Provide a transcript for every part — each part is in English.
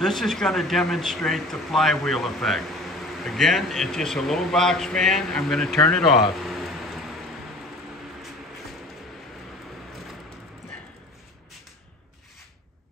This is going to demonstrate the flywheel effect. Again, it's just a little box fan. I'm going to turn it off.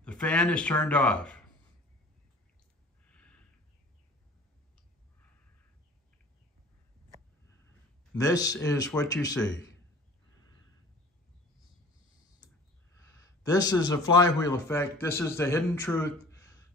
The fan is turned off. This is what you see. This is a flywheel effect. This is the hidden truth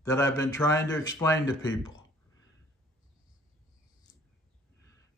that I've been trying to explain to people.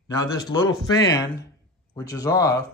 Now this little fan, which is off,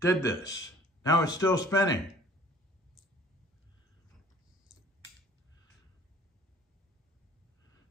did this. Now it's still spinning.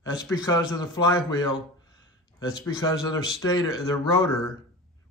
That's because of the flywheel that's because of the stator, the rotor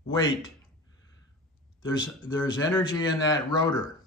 weight. There's, there's energy in that rotor.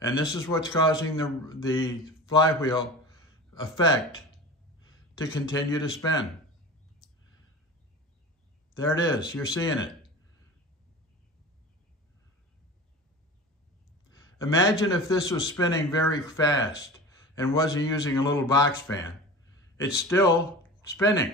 And this is what's causing the, the flywheel effect to continue to spin. There it is. You're seeing it. Imagine if this was spinning very fast and wasn't using a little box fan. It's still spinning.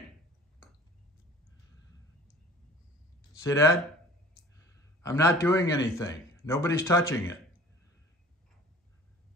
See that? I'm not doing anything. Nobody's touching it.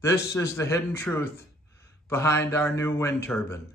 This is the hidden truth behind our new wind turbine.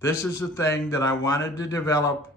This is the thing that I wanted to develop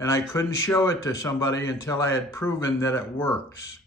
and I couldn't show it to somebody until I had proven that it works.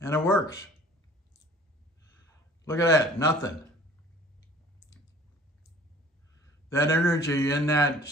And it works. Look at that, nothing. That energy in that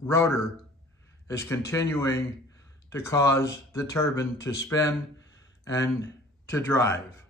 rotor is continuing to cause the turbine to spin and to drive.